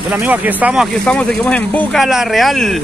Bueno amigos, aquí estamos, aquí estamos, seguimos en Buga La Real.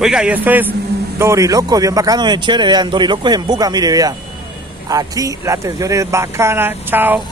Oiga, y esto es Dorilocos, bien bacano, bien chévere, vean, Dorilocos en Buga, mire, vean. Aquí la atención es bacana, chao.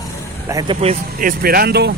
La gente pues esperando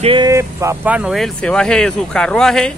que Papá Noel se baje de su carruaje.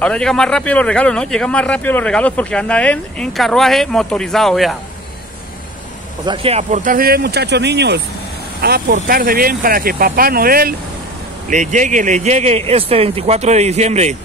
Ahora llega más rápido los regalos, ¿no? Llegan más rápido los regalos porque anda en, en carruaje motorizado, vea. O sea que aportarse bien, muchachos, niños. Aportarse bien para que Papá Noel le llegue, le llegue este 24 de diciembre.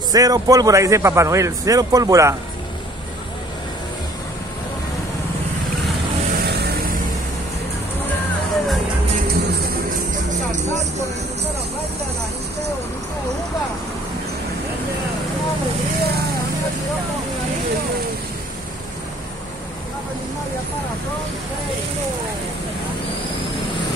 Cero pólvora, dice Papá Noel, cero pólvora.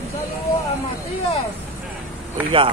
Un saludo a. Oiga,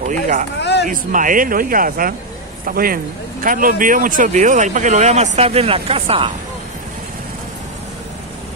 oiga, Ismael, oiga, ¿sabes? estamos en Carlos Video, muchos videos ahí para que lo vea más tarde en la casa.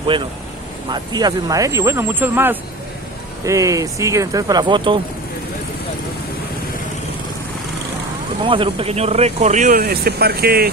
Bueno, Matías, Ismael y bueno, muchos más eh, siguen entonces para la foto. Pues vamos a hacer un pequeño recorrido en este parque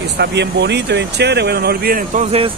que está bien bonito, bien chévere. Bueno, no olviden entonces,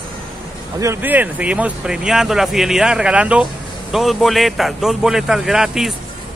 no se olviden, seguimos premiando la fidelidad, regalando dos boletas, dos boletas gratis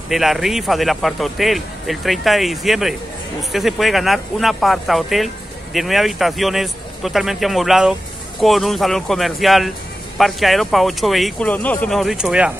de la rifa del aparta hotel el 30 de diciembre. Usted se puede ganar un aparta hotel de nueve habitaciones totalmente amoblado con un salón comercial, parqueadero para ocho vehículos. No, eso mejor dicho, vea,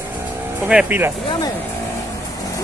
ponga de pilas. Dígame.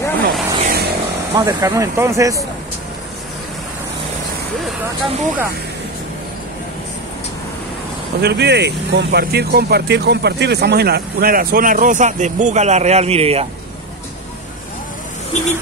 Bueno, vamos a acercarnos entonces. Sí, estoy acá en Buga. No se olvide compartir, compartir, compartir. Estamos en la- una de las zonas rosas de Buga La Real, mire vea.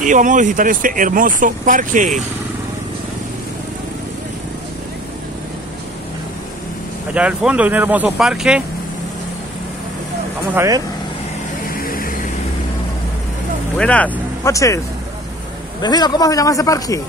Y vamos a visitar este hermoso parque. Allá al fondo hay un hermoso parque. Vamos a ver. Buenas noches. Vecino, ¿cómo se llama ese parque?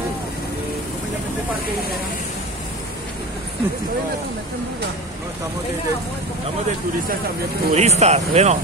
Estamos de turistas también. Turistas, bueno.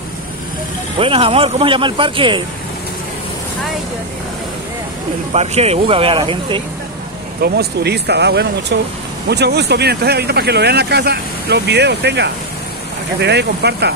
Buenas, amor, ¿cómo se llama el parque? El parque de Buga, vea la gente. Somos turistas, va, bueno, mucho, mucho gusto. Miren, entonces ahorita para que lo vean en la casa, los videos, tenga. Para que se vea y comparta.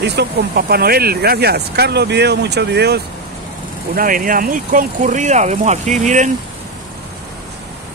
Listo con Papá Noel, gracias. Carlos Videos, muchos videos. Una avenida muy concurrida, vemos aquí, miren.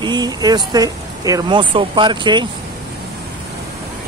Y este hermoso parque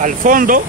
al fondo.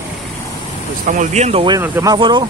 Estamos viendo, bueno, el semáforo.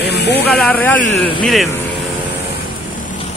En Buga la Real, miren.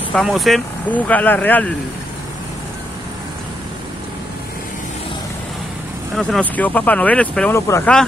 Estamos en Buga la Real. Bueno, se nos quedó Papá Noel, esperémoslo por acá.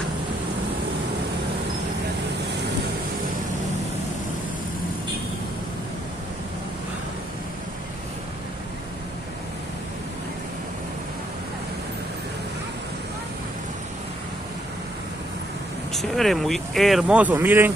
Chévere, muy hermoso, miren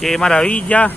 qué maravilla.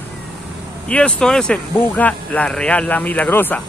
Y esto es en Buga la Real, la Milagrosa,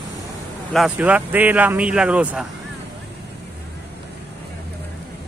la ciudad de la Milagrosa.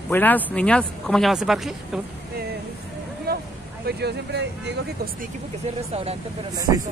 Buenas niñas, ¿cómo se llama este parque? Eh, no, pues yo siempre digo que Costiqui porque es el restaurante, pero no Sí, sí.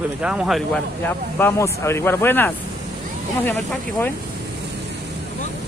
Bueno, ya vamos a averiguar, ya vamos a averiguar. Buenas, ¿cómo se llama el parque, joven?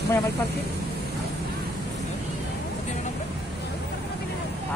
¿Cómo se llama el parque?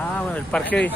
Ah, bueno, el parque.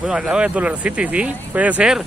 Bueno, al lado de Dollar City, sí, puede ser.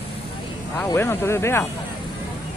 Ah, bueno, entonces vea.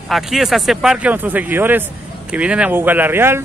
Aquí está este parque, nuestros seguidores que vienen a Buga la Real.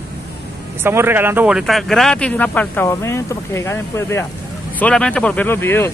Estamos regalando boletas gratis de un apartamento para que ganen, pues vea. Solamente por ver los videos.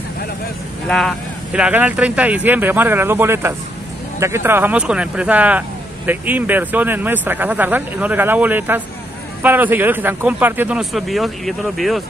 La, se la gana el 30 de diciembre, vamos a regalar dos boletas. Ya que trabajamos con la empresa de inversión en nuestra casa Tarzal, él nos regala boletas para los seguidores que están compartiendo nuestros videos y viendo los videos.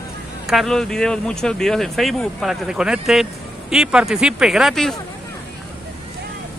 Carlos Videos, muchos videos en Facebook para que se conecte y participe gratis.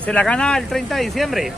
Se la gana el 30 de diciembre.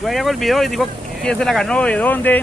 Yo ahí hago el video y digo quién se la ganó, de dónde,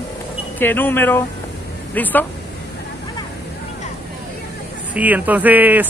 qué número. ¿Listo? Sí, entonces...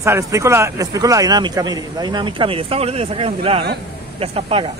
O sea, le explico la, explico la dinámica, mire. La dinámica, mire. Esta boleta ya está cancelada, ¿no? Ya está paga.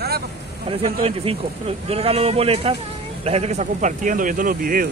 Vale 125. Pero yo regalo dos boletas la gente que está compartiendo, viendo los videos.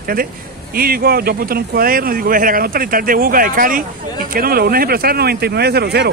¿Entiendes? Y digo, yo apunto en un cuaderno y digo, ve, se la ganó tal y tal de Buga, de Cali. ¿Y qué número? Un ejemplo está el 9900.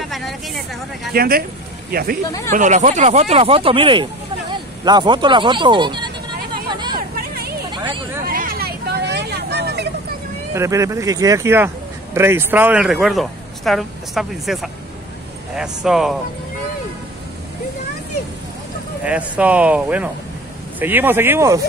¿Entiendes? Y así. Bueno, la foto, la foto, la foto, mire. La foto, la foto. Espere, espere, espere, que quede aquí ya registrado en el recuerdo. Esta, esta princesa. Eso. Eso, bueno. Seguimos, seguimos.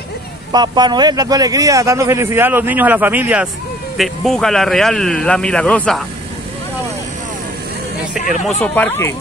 Papá Noel dando alegría, dando felicidad a los niños, a las familias de Buga la Real, la Milagrosa. Este hermoso parque.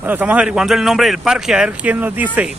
Bueno, estamos averiguando el nombre del parque, a ver quién nos dice.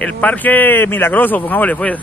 El Parque Milagroso, pongámosle pues.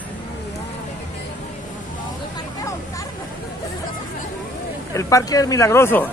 El Parque Milagroso.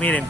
Miren.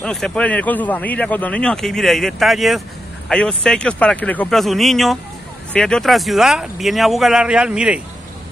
Bueno, usted puede venir con su familia, con los niños. Aquí, mire, hay detalles, hay obsequios para que le compre a su niño. Si es de otra ciudad, viene a Buga la Real, mire.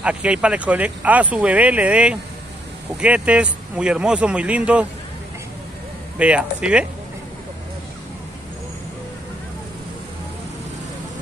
Aquí hay para que a su bebé le dé juguetes muy hermosos, muy lindos. Vea, ¿sí ve?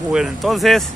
Bueno, entonces,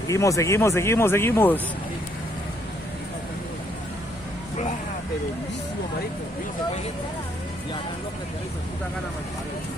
seguimos, seguimos, seguimos, seguimos.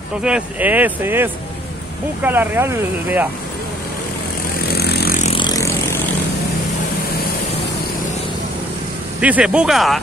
Entonces, ese es Busca la Real, vea. Dice, buga.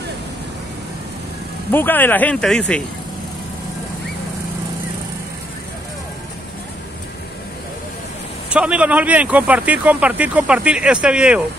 Buga de la gente, dice. Chao amigos, no olviden compartir, compartir, compartir este video.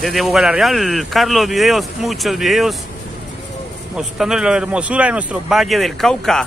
Desde Buga Real, Carlos Videos, muchos videos mostrándole la hermosura de nuestro Valle del Cauca.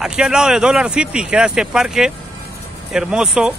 Aquí al lado de Dollar City queda este parque hermoso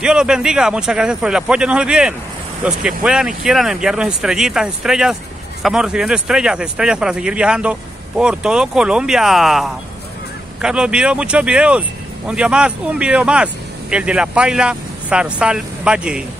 Dios los bendiga, muchas gracias por el apoyo. No se olviden, los que puedan y quieran enviarnos estrellitas, estrellas, estamos recibiendo estrellas, estrellas para seguir viajando por todo Colombia. Carlos Video, muchos videos. Un día más, un video más. El de la Paila Zarzal Valle.